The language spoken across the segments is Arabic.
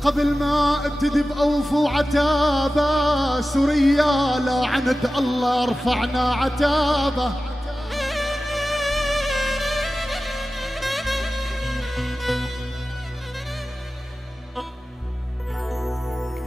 القبل ما ابتدي بأوف وعتابة سوريا لا عند الله رفعنا عتابة.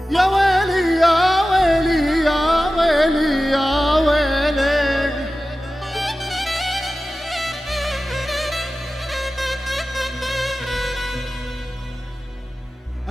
يا ويلي!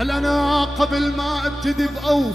هل أنا قبل ما أبتدي بأوف؟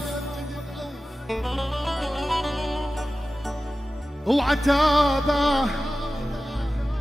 وعتابه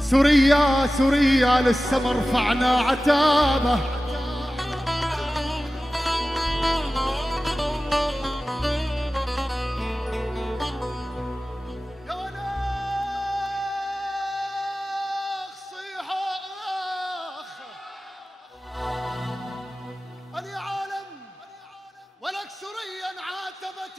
سوريا سوريا للسما رفعنا عتابة.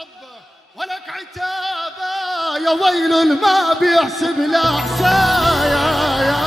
مصعب ولك عتابة يا ويل ما بيحسب لا حسايا يا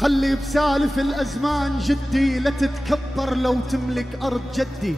خلي بسالف الأزمان جدي لا تتكبر لو تملك أرض جدي.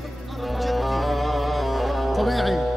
طبيعي.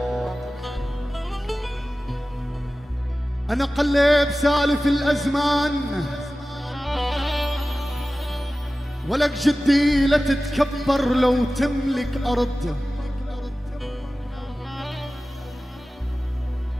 أنا قلب سالف الأزمان ولك جدي لا تتكبر لو تملك أرض.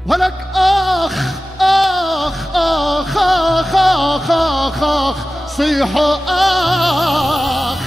ولك آخ آخ آخ آخ آخ آخ آخ صيحوا آخ.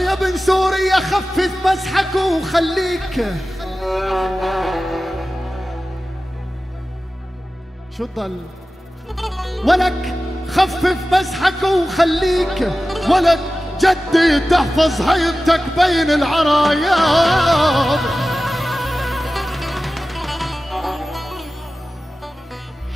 يا ابن سوريا خفف مسحك وخليك؟ شو الضل ولك خفف مسحك وخليك ولك جدي تحفظ هيبتك بين العراياب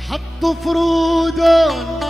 حطوا فرودهم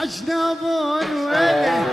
عجناب ويلي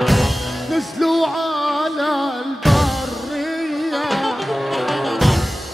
نزلوا على البرية.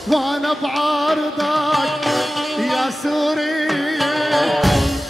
وأنا بعارضك يا سوريا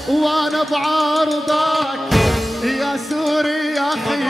وأنا بعارضك يا سوري يا أخي.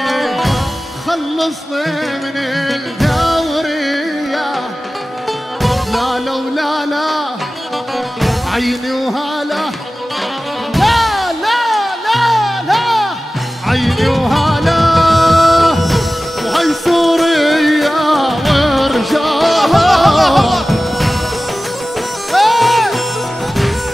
خلصني من الدورية لا لا ولا لا عيني وهلا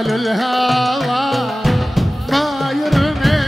قالوا الهوى ما يرمي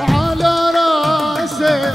على راسي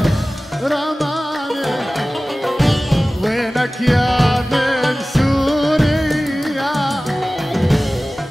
رماني. وينك يا من سوريا؟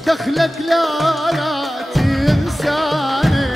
دخلك لا لا تنساني.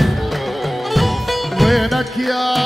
وينك يا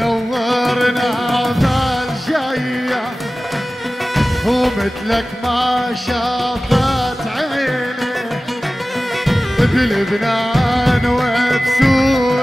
ومنورنا بالجاية ومثلك ما شافت عيني بلبنان وبسوريا.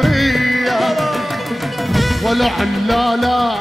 ولا علالة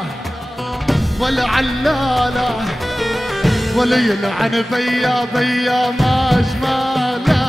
ولا علالة ولا يلعن بيا بيا ما اجماله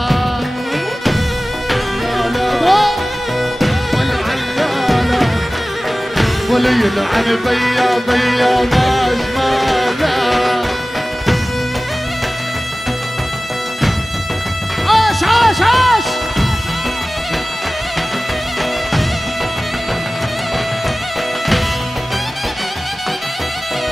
كله عن بيا بيا ماشي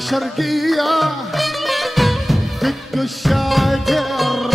شرقية. دقوا الشادر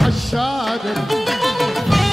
عالشادر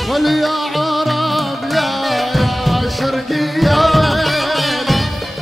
قل يا عرب يا يا شرقية.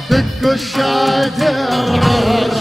دقوا الشادر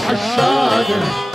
عالشادر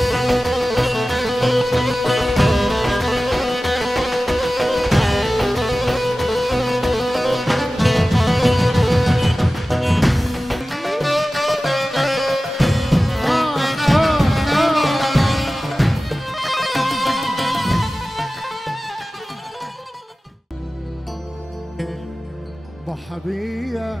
ضحبية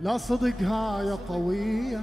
لا صدقها يا قوية.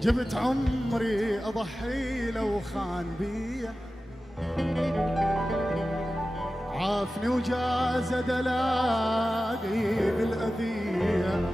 جبت عمري أضحي لو خان بيا عافني وجاز دلاقي بالأذية.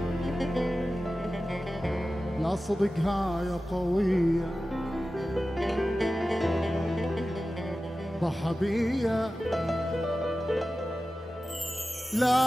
لا صدقها يا قوية. ضحبية لا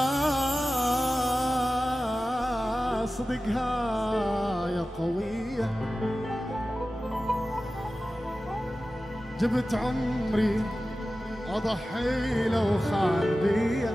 صدقها يا قوية. جبت عمري أضحي لو خان بيا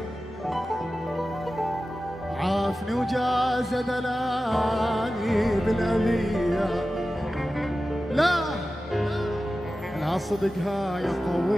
عافني وجاز دلاني بالأذية. لا لا صدقها يا قوية.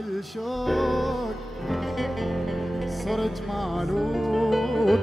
عافل شوق صرت معلوق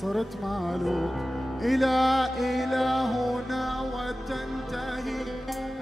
صرت مالوك إلى إلهنا وتنتهي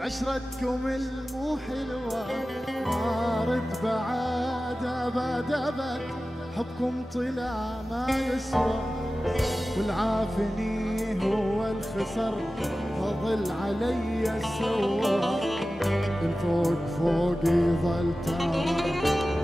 عشرتكم المو حلوة ما رد بعد أبد أبد حبكم طلع ما يسوى والعافني هو الخسر فضل علي السوى. الفوق فوق يظل ترى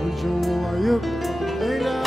والجوا يبقى إلى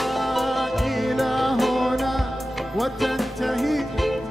إلى هنا وتنتهي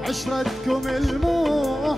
عشرتكم المو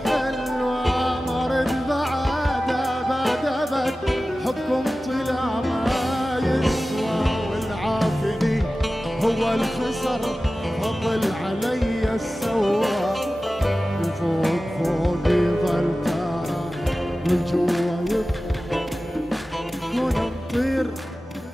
ونطير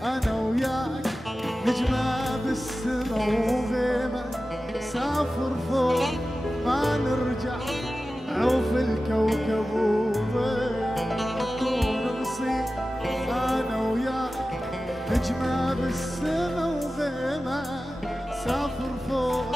أنا وياك. نجمة بالسما وغيمة. سافر فوق ما نرجع. عوف الكوكب نكون نصير أنا وياك. نجمة بالسما وغيمة. سافر فوق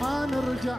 ما نرجع.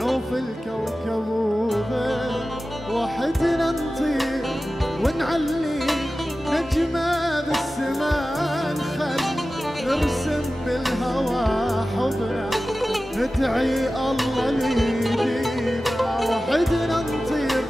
عوف الكوكب وضيمة وحدنا نطير ونعلي ندعي الله ليدينا وحدنا نطير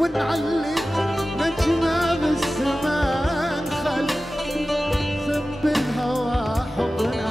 ونعلي نجمة بالسماء نخل نرسم بالهوى حبنا.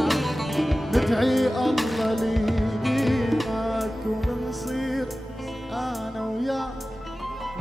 ندعي الله ليدينا كون نصير أنا وياك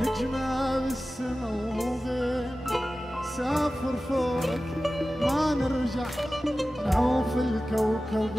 نجمة بالسما وغيم سافر فوق ما نرجع نعوف الكوكب